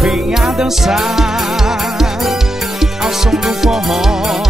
venha dançar ao som do forró.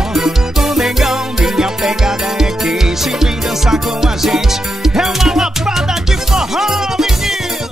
O negão, minha pegada é quente, vem dançar com a gente. É uma lapada de forró, menino.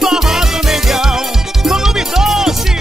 Forró do negão, volume doce,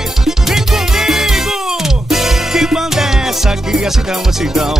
vem comigo. Que banda é essa que agita a multidão?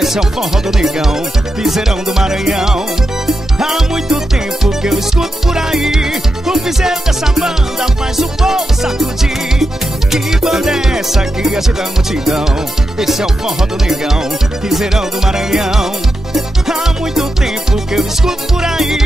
Esse é o forró do negão, piseirão do Maranhão. Há muito tempo que eu escuto por aí Piseiro dessa banda faz o povo sacudir. Que banda é essa que agita a multidão? Esse é o forró do negão, piseirão do Maranhão. Há muito tempo que eu escuto por aí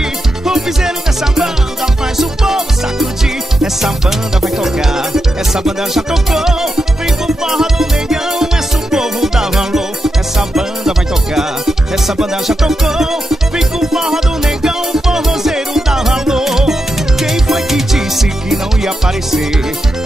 O piseiro dessa banda faz o povo sacudir. Essa banda vai tocar, essa banda já tocou. Vem pro forró do negão, essa o povo dá valor. Essa banda vai tocar, essa banda já tocou. Vem com forró do aparecer?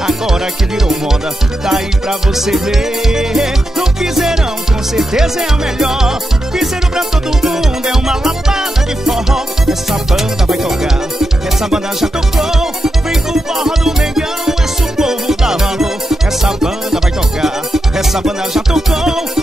Agora que virou moda, daí pra você ver. No piseirão com certeza é a melhor. Piseiro pra todo mundo é uma lapada de forró. Essa banda vai tocar, essa banda já tocou. Vem com o forró do negão, o povo dá valor. Essa banda vai tocar, essa banda já tocou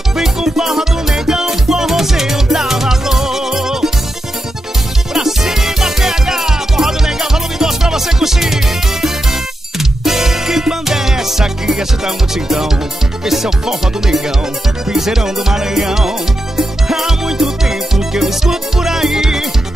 que agita a multidão? Esse é o forró do negão, piseirão do Maranhão. Há muito tempo que eu escuto por aí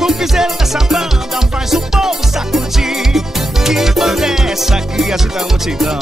O piseiro dessa banda faz o povo sacudir Que banda é essa que agita a multidão?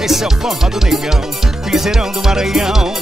Esse é o forró do negão, piseirão do Maranhão.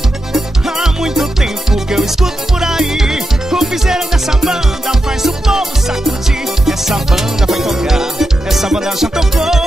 Há muito tempo que eu escuto por aí O piseiro dessa banda faz o povo sacudir Essa banda vai tocar, essa banda já tocou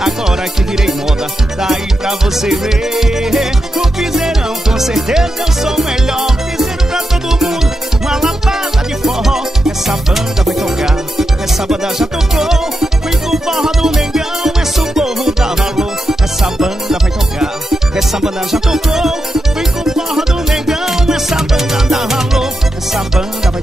Agora que virei moda, daí pra você ver. O piseirão, com certeza eu sou o melhor Piseiro pra todo mundo, uma lapada de forró Essa banda vai tocar, essa banda já tocou Vem com forró do negão, esse o povo dá valor. Essa banda vai tocar, essa banda já tocou. Vem com forró do negão, essa banda dá valor. Essa banda vai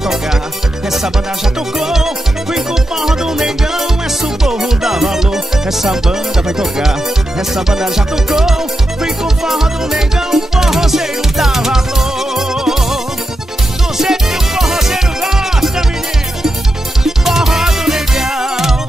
tocar, essa banda já tocou Essa banda vai tocar, essa banda já tocou. Vem com forró do negão, forrozeiro dá valor. Do jeito que o forrozeiro gosta, menino. Forró do negão.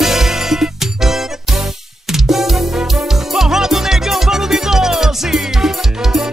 Forró do negão, volume 12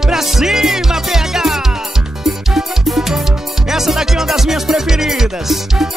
Pra cima, PH Essa daqui é uma das minhas preferidas.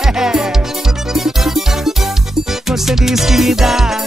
Você diz que me dá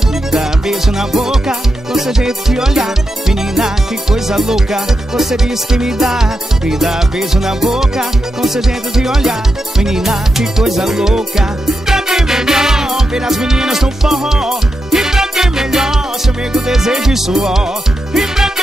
beijo na boca Com seu jeito de olhar, menina, que coisa louca Você diz que me dá, me dá beijo na boca Com seu jeito de olhar, menina, que coisa louca. Pra quem melhor, ver as meninas no forró? E pra quem melhor, seu amigo desejo e suor? E pra melhor,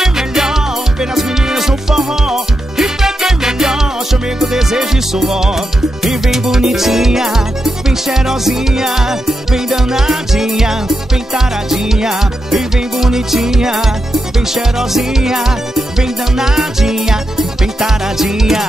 ver as meninas no forró. E quem melhor, seu amigo desejo e suor. E vem bonitinha, vem cheirosinha Vem danadinha, vem taradinha. E vem bonitinha, vem cheirosinha Vem danadinha, vem taradinha.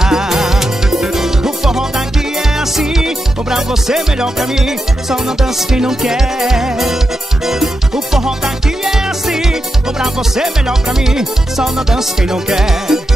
O forró daqui é assim Ou pra você, melhor pra mim. Só não dança quem não quer. O forró daqui é assim Ou pra você, melhor pra mim. Só não dança quem não quer.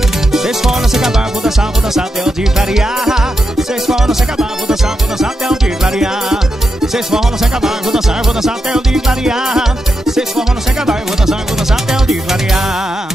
Seis foram se acabar, vou dançar, vou dançar até o dia clarear Seis foram se acabar, vou dançar, vou dançar até o dia clarear Seis foram se acabar, vou dançar, vou dançar até o dia clarear Seis foram se acabar, vou dançar, vou dançar até o dia clarear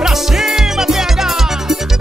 Pra cima, PH!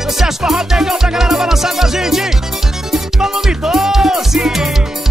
Sucesso forró negão pra galera balançar com a gente. Volume 12 Uhul!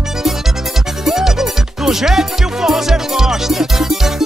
Do jeito que o forrozeiro gosta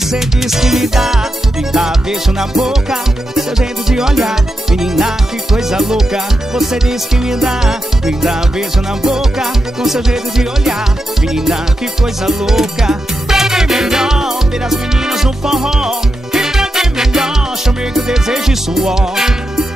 você diz que me dá, me dá beijo na boca Seu jeito de olhar, menina, que coisa louca. Você diz que me dá, me dá beijo na boca Com seu jeito de olhar, menina, que coisa louca. Pra quem melhor, ver as meninas no forró. E pra quem melhor, chamei do desejo e suor.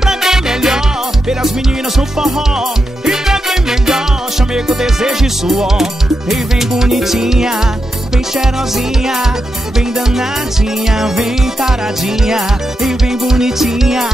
Pra quem melhor, ver as meninas no forró. E pra que gosta, meio desejo e suor. E vem bonitinha, vem cheirosinha, vem danadinha, vem taradinha. E vem bonitinha,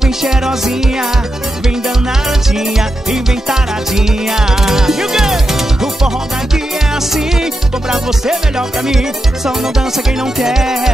vem cheirosinha, vem danadinha e vem taradinha. E o quê? O forró daqui é assim, bom pra você, melhor pra mim. Só não dança quem não quer.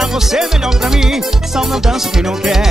pra você, melhor pra mim Só não dança quem não quer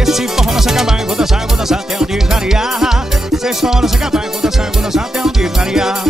Esse forró não se acabar, vou dançar, vou dançar até onde clarear Se esse forró não se acabar, vou dançar, vou dançar até onde clarear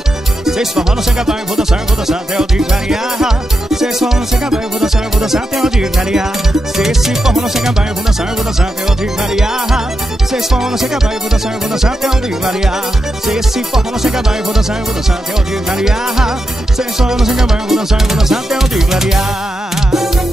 Se esse forró não se acabar, vou dançar, vou dançar até onde clarear Se esse forró não se acabar, vou dançar, vou dançar até onde clarear Se esse forró não se acabar, vou dançar, vou dançar até onde clarear Se esse forró não se acabar, vou dançar, vou dançar até onde clarear Se esse forró não se acabar, vou dançar, vou dançar até onde variar Se forró não se acabar, vou dançar, vou dançar até onde clarear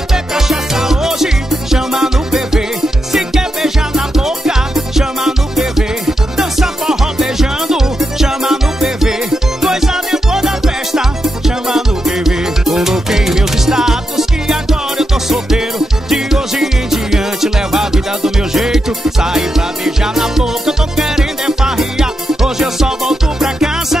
do meu jeito. Saí pra beijar na boca, eu tô querendo é farriar. Hoje eu só volto pra casa.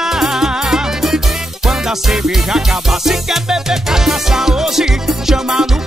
Quando a cerveja acabar, se quer beber cachaça hoje, chama no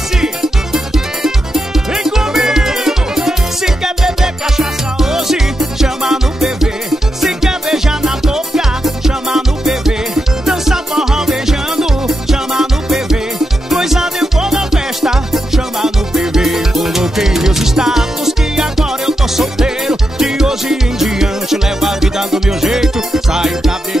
Do meu jeito. Saio pra beijar.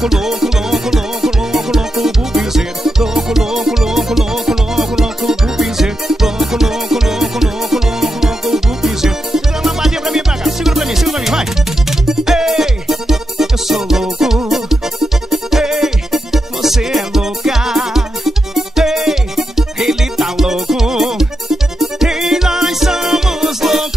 Coco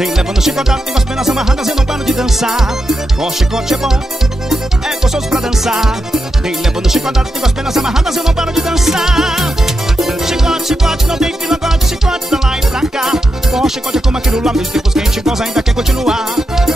Nem levando chicotado, tenho as pernas amarradas e não paro de dançar. O chicote é bom, é gostoso pra dançar. Nem levando chicotado, tenho as pernas amarradas e eu não paro de dançar. Chicote, chicote, não tem que não gosta chicote pra lá e pra cá. O chicote é como aquilo lá mesmo, depois que a gente goza ainda quer continuar.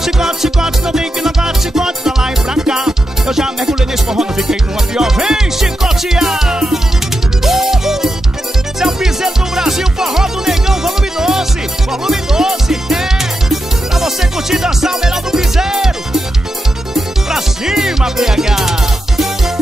Chicote, chicote, não tem que não Eu já mergulhei nesse forró, não fiquei numa pior. Vem chicotear! Uhul! Seu piseiro do Brasil, forró do negão, volume 12, volume 12, é você curtir dançar o melhor do piseiro. Pra cima, PH.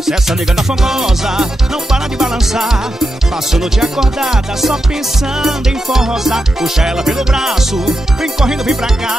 Se essa nega da famosa não para de balançar. Passo noite acordada só pensando em forrosar. Puxa ela pelo braço, vem correndo, vem pra cá.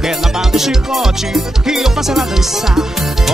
Quer barra do chicote que eu faço ela dançar.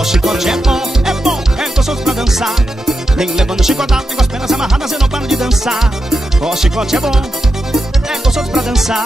O chicote é bom, é bom, é gostoso pra dançar. Nem levando chicotado, tem com as pernas amarradas, eu não paro de dançar. O chicote é bom, é gostoso pra dançar.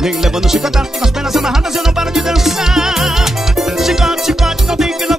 Nem levando chicotado, tem com as pernas amarradas, eu não paro de dançar. Chicote, chicote, não tem que não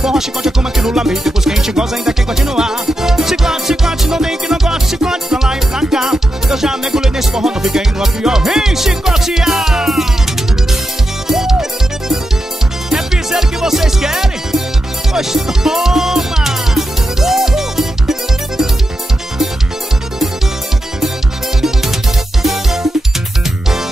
Porra, chicote é como aquilo lá mesmo, depois que a gente goza ainda quer continuar. Chicote, chicote, não tem que não gosta, chicote pra lá e pra cá. Eu já mergulhei nesse forró, não fiquei no pior. Vem chicotear! Uh! É piseiro que vocês querem? Pois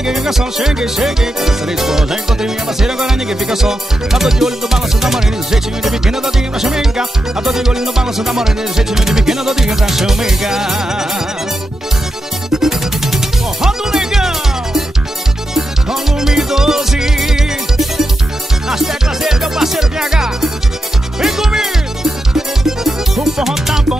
ninguém fica só. Cheguei, cheguei, tô nessa esposa, encontrei minha parceira, agora ninguém fica só. A tô de olho no balanço da morena, do jeitinho de pequena, dodinha pra chamegar. A tô de olho no balanço da morena, do jeitinho de pequena, dodinha pra chamegar.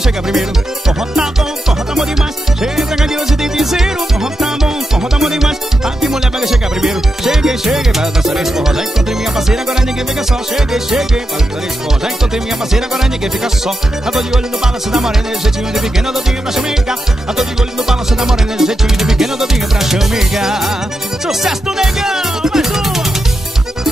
Quer chegar primeiro. Forró tá bom, forró tá bom demais. Chega grandioso de dizer, forró tá bom, forró tá bom demais. Tá de mulher, quer chegar primeiro. Cheguei, cheguei, para dançar esse forró. Já encontrei minha parceira, agora ninguém fica só. Cheguei, cheguei, para dançar esse forró. Já encontrei minha parceira, agora ninguém fica só. A tô de olho no balanço da morena, jeitinho de pequena, dodinho pra chamiga. A tô de olho no balanço da morena, jeitinho de pequena, dodinho pra chamiga. Sucesso do negão, mais um.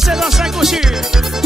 você dançar e curtir.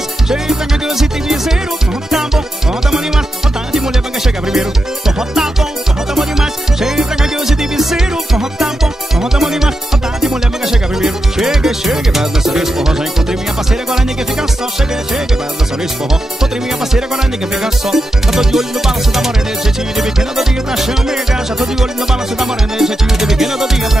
Pega Deus e tem dizer, o forró tá bom, forró tá bom demais. Vontade de mulher vai chegar primeiro. Forró tá bom, forró tá bom demais. Chega cá que tem viseiro. Forró tá bom, forró tá bom demais. Rodada de mulher, amiga, chega primeiro. Chega, chega, vai dançar nesse forró. Já encontrei minha parceira, agora ninguém fica só. Chega, chega, vai dançar nesse forró. Encontrei minha parceira, agora ninguém fica só. Já tô de olho no balanço da morena, jeitinho de pequena, dodinha pra chamegar. Já tô de olho no balanço da morena, jeitinho de pequena, dodinha pra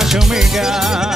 chamegar.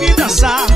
Sabe dançar.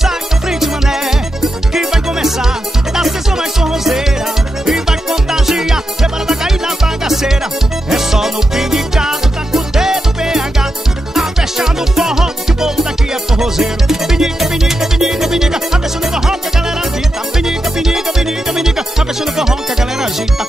Sai da frente, mané Que vai começar. A sessão mais sorroseira E vai contagiar. Prepara pra cair na bagaceira. É só no pinicado Tá com o dedo PH A fechar no forró Que o povo daqui é forrozeiro. Pinica, pinica, pinica, pinica A fechar no forró que a galera agita. Pinica, pinica, pinica, pinica A fechar no forró que a galera agita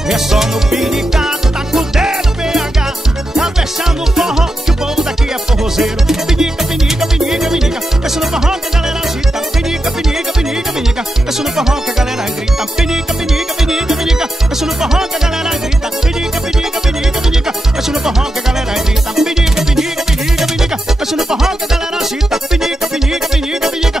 só no pinicado, tá com o dedo PH. Tá fechando o forró, que o povo daqui é forrozeiro. Pinica, pinica, pinica, pinica. Fechando o forró que a galera agita. Pinica, pinica, pinica, pinica. Fechando o forró que a galera grita. Pinica, pinica, pinica, pinica. Fechando o forró que a galera grita. Pinica, pinica, pinica, pinica. Fechando o forró que a galera grita. Pinica, pinica, pinica, pinica. Mexe no forró que a galera agita. Pinica, pinica, pinica, pinica.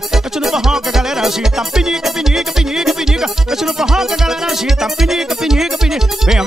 Mexe no forró que a galera agita. Pinica, pinica, pinica, pinica. Mexe no forró que a galera agita. Pinica.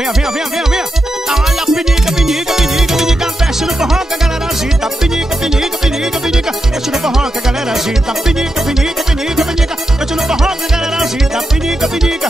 Venha, venha, venha, venha, venha. Olha, pinica, pinica, pinica, pinica. Mexe no forró galera agita. Pinica, pinica, pinica, pinica. Mexe no forró galera agita. Pinica, pinica, pinica, pinica. Mexe no forró galera agita. Pinica, pinica.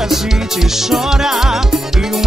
Da gente chora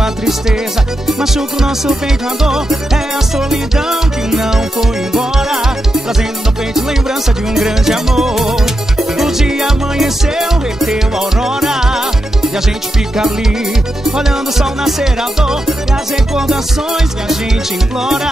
uma tristeza Machuca o nosso peito a dor É a solidão que não foi embora Trazendo no peito lembrança de um grande amor. O dia amanheceu, reteu a aurora E a gente fica ali Olhando o sol nascer a dor E as recordações que a gente implora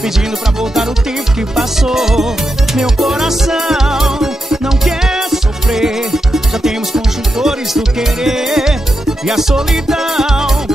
Pedindo pra voltar o tempo que passou. Meu coração não quer sofrer Já temos construtores do querer E a solidão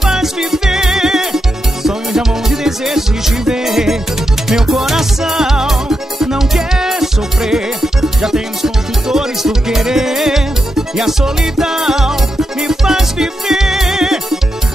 faz viver. Sonhos de amor e desejo de te ver. Meu coração não quer sofrer. Já temos construtores do querer E a solidão me faz viver.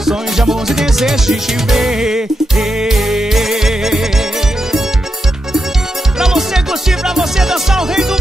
Sonhos de amor e desejo de te ver. Pra você curtir, pra você dançar o rei do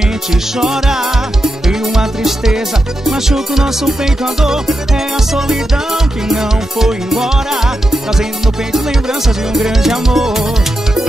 gente chora E uma tristeza machuca o nosso peito, a dor É a solidão que não foi embora. Trazendo no peito lembranças de um grande amor.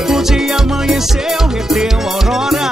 O dia amanheceu, reteu a aurora.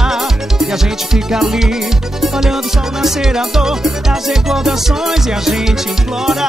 E a gente fica ali, olhando o sol nascer a dor Das recordações e a gente implora.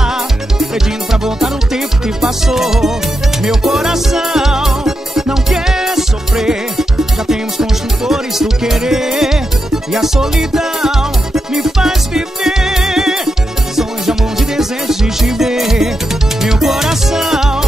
Pedindo pra voltar o tempo que passou. Meu coração não quer sofrer faz tu querer e a solidão me faz viver. Sonhos de amor de desejo de te ver. Meu coração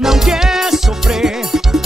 não quer sofrer.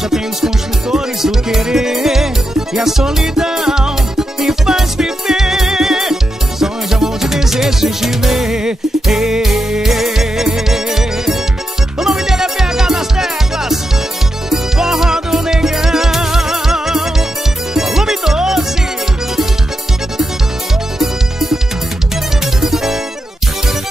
Já tem os construtores do querer e a solidão me faz viver. Sonhos de amor de desejo de te ver.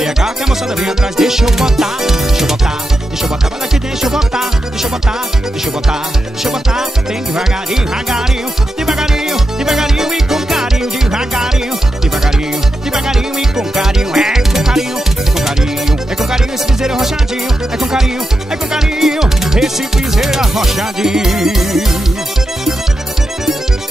Demais, puxa o pole e pega. Que a moçada vem atrás. Deixa eu botar, deixa eu botar, deixa eu botar. Vai daqui, deixa eu botar, deixa eu botar, deixa eu botar, deixa eu botar. Tem devagarinho, devagarinho, devagarinho, devagarinho e com carinho, devagarinho, devagarinho, devagarinho e com carinho. É com carinho, é com carinho, é com carinho. Esse piseiro rochadinho, é com carinho, é com carinho. Esse piseiro arrochadinho.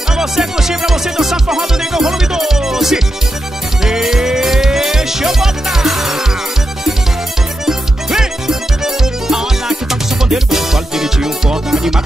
Pra você curtir, pra você dançar forró do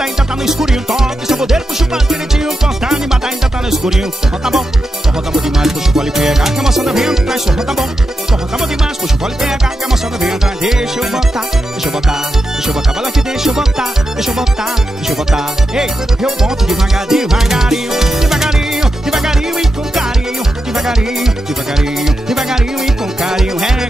ainda tá no escurinho. Toque seu poder, puxa o colo direitinho, porta animada ainda tá no escurinho. Forró tá bom, forró tá bom demais, puxa o e pega, que a moçada vem atrás. Forró tá bom, forró tá bom demais, puxa o e pega, que a moçada vem atrás. Deixa eu botar, deixa eu botar, deixa eu botar, bola aqui, deixa eu botar, deixa eu botar, deixa eu botar. Ei, eu conto devagar, devagarinho, devagarinho, devagarinho e com carinho, devagarinho, devagarinho, devagarinho e com carinho, é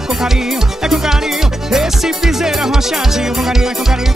com carinho, é com carinho. Esse piseiro arrochadinho, é com carinho, com carinho.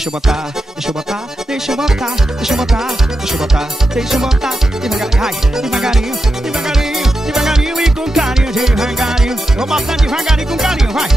Deixa eu botar, deixa eu botar, deixa eu botar, deixa eu botar, deixa eu botar, deixa eu botar, devagarinho, ai, devagarinho, devagarinho, devagarinho e com carinho, devagarinho. Vou botar devagarinho com carinho, vai.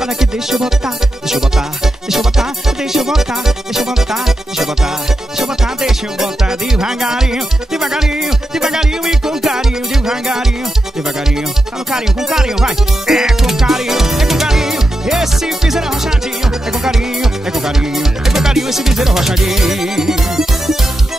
Olha que deixa eu botar, deixa eu botar, deixa eu botar, deixa eu botar, deixa eu botar, deixa eu botar, deixa eu botar, deixa eu botar devagarinho, devagarinho, devagarinho e com carinho, devagarinho, devagarinho. Tá no carinho, com carinho, vai. É com carinho, é com carinho. Esse piseiro rochadinho, é com carinho, é com carinho, é com carinho esse piseiro rochadinho.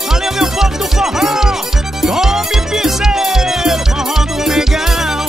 Valeu, meu povo do forró! Tome piseiro, forró do negão,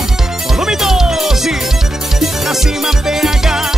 volume 12, pra cima PH.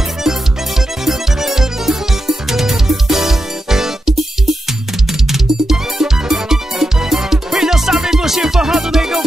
Dançar, vem curtir forró do negão,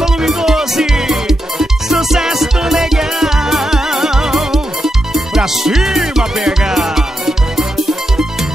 pra cima pegar.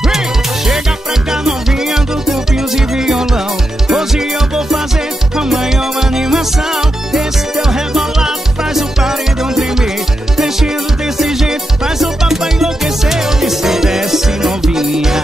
Vem, chega pra cá novinha do cupinhos e violão. Hoje eu vou fazer amanhã uma animação. Esse teu rebolado faz o paredão tremer. Mexendo desse jeito, faz o papai enlouquecer. Eu disse, desce novinha.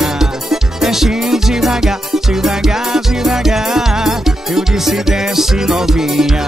Mexendo devagar, devagar, devagar. Eu disse, desce novinha.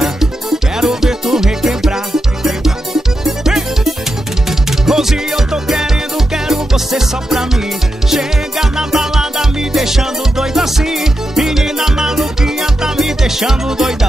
Deixando doidão.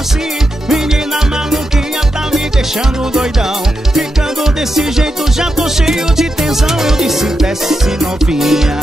Assim. Menina maluquinha tá me deixando doidão. Ficando desse jeito já tô cheio de tensão. Eu disse desce novinha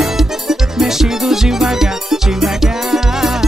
Mexido devagar, devagar.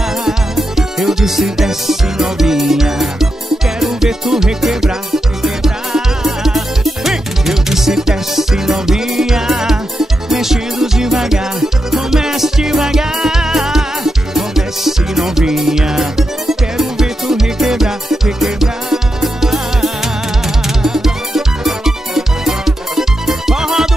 Eu disse desce novinha Quero ver tu requebrar,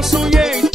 eu sonhei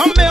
I'm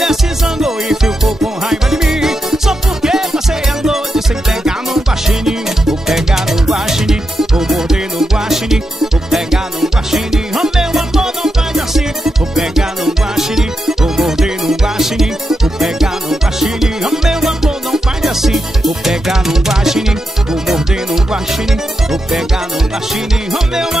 pegar no baixinho, Romeu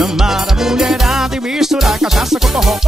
Chamar a mulherada e misturar cachaça com forró.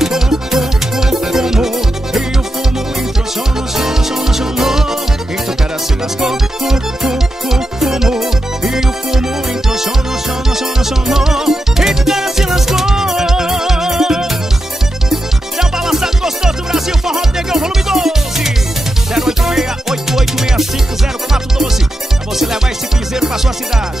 Levar esse piseiro pra sua cidade.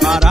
Não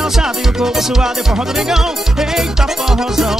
cansado e o corpo suado, e forró do negão. Eita, forrozão.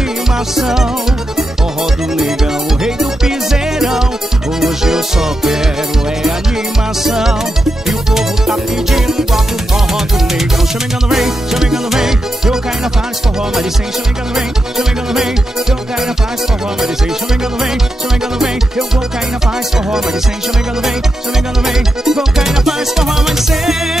Chamegando vem, chamegando vem, eu caí na paz, forró, mas sem chamegando vem, chamegando vem, eu caí na paz, forró, mas sem chamegando vem, chamegando vem, eu vou cair na paz, forró, mas sem chamegando vem, chamegando vem, vou cair na paz, forró, mas sem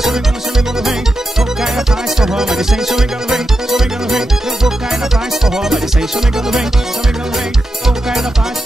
sou vegano, sou vegano, vem. Vou cair na paz, forró, mas sem, sou vegano, vem. Sou vem. Eu vou cair na paz, forró, mas sem, sou vegano, vem. Sou vegano, vem. Vou cair na paz,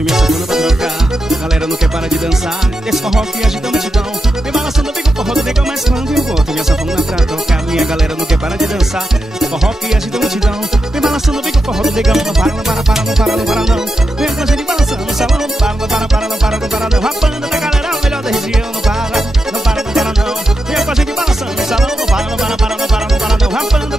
e minha chamando pra trocar. Galera não quer parar de dançar. Esse forró que agita a multidão. Me balançando, vem com forró do legal, mas quando eu volto, minha sanfona pra tocar. Minha galera não quer parar de dançar. Forró que agita a multidão. Me balançando, vem com forró do legal, Não para, não para, para, não para, não para, não. Vem com a gente balançando no salão. Não para, não para, para, não para, não para, não. A banda da galera é o melhor da região. Não para, não para, não para, não. Vem com a gente balançando no salão. Não para, não para, para, não para, não para, não. A banda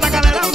da galera